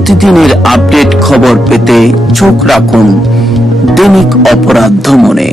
প্রতিদিনের আপডেট খবর পেতে চোখ রাখুন দৈনিক অপরাধ ধমনে।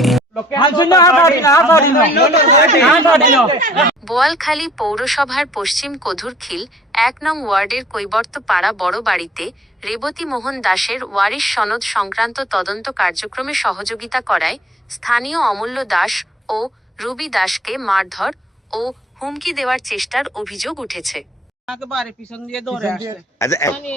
বোয়ালখালী পৌরসভার পশ্চিম কধুরখিল এক নং ওয়ার্ডের কৈবর্ত পাড়া বড় বাড়িতে রেবতী মোহন দাসের ওয়ারিশ সনদ সংক্রান্ত তদন্ত কার্যক্রমে সহযোগিতা করায় স্থানীয় অমূল্য দাস ও রুবি দাসকে মারধর ও হুমকি দেওয়ার চেষ্টার অভিযোগ উঠেছে। একেবারে পিছন দিয়ে দৌড়ে আসছে। আচ্ছা মানে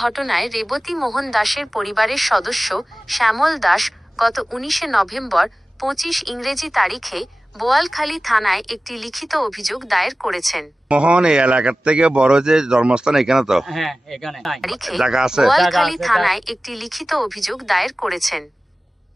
ঘটনায় রেবতী মোহন দাসের পরিবারের সদস্য শ্যামল দাস গত উনিশে নভেম্বর পঁচিশ ইংরেজি তারিখে বোয়ালখালী থানায় একটি লিখিত অভিযোগ দায়ের করেছেন। মোহন এই এলাকার থেকে বড় যে জন্মস্থান এখানে তো? হ্যাঁ এখানে। তারিখে জায়গা আছে। বোয়ালখালী থানায় একটি লিখিত অভিযোগ দায়ের করেছেন।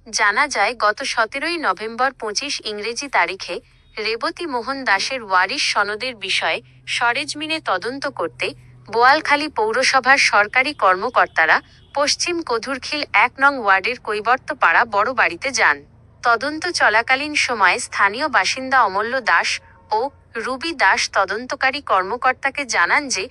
জানা যায় গত সতেরোই নভেম্বর পঁচিশ ইংরেজি তারিখে রেবতী মোহন দাসের ওয়ারিশ সনদের বিষয়ে সরেজমিনে তদন্ত করতে বোয়ালখালী পৌরসভার সরকারি কর্মকর্তারা পশ্চিম কধুরখিল এক নং ওয়ার্ডের কৈবর্ত পাড়া বড় বাড়িতে যান। তদন্ত চলাকালীন সময়ে স্থানীয় বাসিন্দা অমূল্য দাস ও রুবি দাস তদন্তকারী কর্মকর্তাকে জানান যে,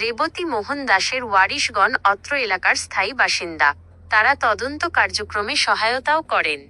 রেবতী মোহন দাসের ওয়ারিশগণ অত্র এলাকার স্থায়ী বাসিন্দা। তারা তদন্ত কার্যক্রমে সহায়তাও করেন।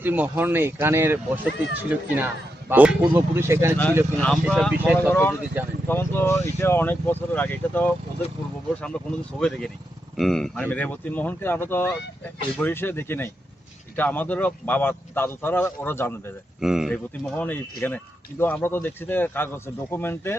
মোহন এখানের বসতি ছিল কিনা। পূর্বপুরুষ এখানে ছিল কিনা আমরা- সেসব বিষয়ে আমরা তথ্য ধরুন- যদি জানেন। তখন তো এটা অনেক বছরের আগে এটা তো ওদের পূর্বপুরুষ আমরা কোনোদিন ছবি দেখিনি। মানে রেবতী মোহনকে আমরা তো এই বয়সে দেখি নাই। এটা আমাদেরও বাবা দাদু তারা ওরা জানতে রেবতী মোহন এখানে। কিন্তু আমরা তো দেখছি যে কাগজে ডকুমেন্টে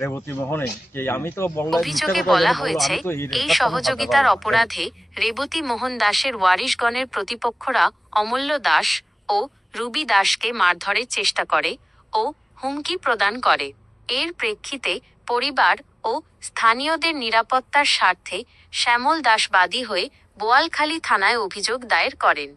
রেবতী মোহনে যে আমি তো বললাম অভিযোগে বলা হয়েছে এই সহযোগিতার অপরাধে রেবতী মোহন দাসের ওয়ারিশগণের প্রতিপক্ষরা অমূল্য দাস ও রুবি দাসকে মারধরের চেষ্টা করে ও হুমকি প্রদান করে। এর প্রেক্ষিতে পরিবার ও স্থানীয়দের নিরাপত্তার স্বার্থে শ্যামল দাস বাদী হয়ে বোয়ালখালী থানায় অভিযোগ দায়ের করেন।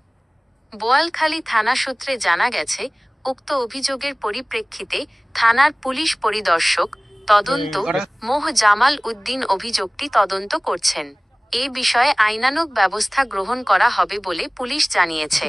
বোয়ালখালী থানা সূত্রে জানা গেছে উক্ত অভিযোগের পরিপ্রেক্ষিতে থানার পুলিশ পরিদর্শক তদন্ত মোহ জামাল উদ্দিন অভিযোগটি তদন্ত করছেন। এ বিষয়ে আইনানুগ ব্যবস্থা গ্রহণ করা হবে বলে পুলিশ জানিয়েছে।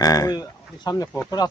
হ্যাঁ?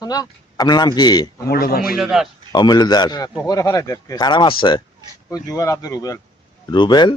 না? আপনার নাম কি? অমূল্য দাস। অমূল্য দাস। হ্যাঁ, রুবেল।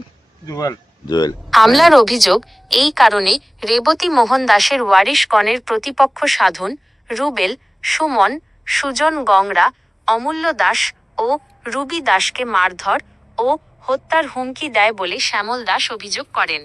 হামলার অভিযোগ এই কারণে রেবতী মোহন দাসের ওয়ারিশ ওয়ারিশগণের প্রতিপক্ষ সাধন রুবেল সুমন সুজন গংরা অমূল্য দাস ও রুবি দাসকে মারধর ও হত্যার হুমকি দেয় বলে শ্যামল দাস অভিযোগ করেন।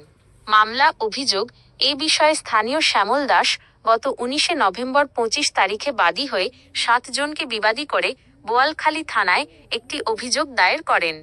মামলা, অভিযোগ, এ বিষয়ে স্থানীয় শ্যামল দাস গত উনিশে নভেম্বর পঁচিশ তারিখে বাদী হয়ে সাতজনকে বিবাদী করে বোয়ালখালী থানায় একটি অভিযোগ দায়ের করেন।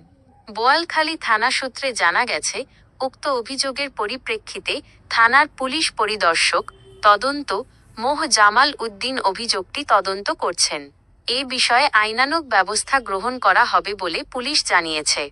বোয়ালখালী থানা সূত্রে জানা গেছে, উক্ত অভিযোগের পরিপ্রেক্ষিতে থানার পুলিশ পরিদর্শক তদন্ত, মোহ জামাল উদ্দিন অভিযোগটি তদন্ত করছেন। এ বিষয়ে আইনানুগ ব্যবস্থা গ্রহণ করা হবে বলে পুলিশ জানিয়েছে।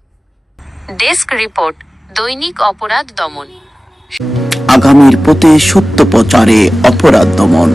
ডেস্ক রিপোর্ট দৈনিক অপরাধ দমন। আগামীর পথে সত্য প্রচারে অপরাধ দমন।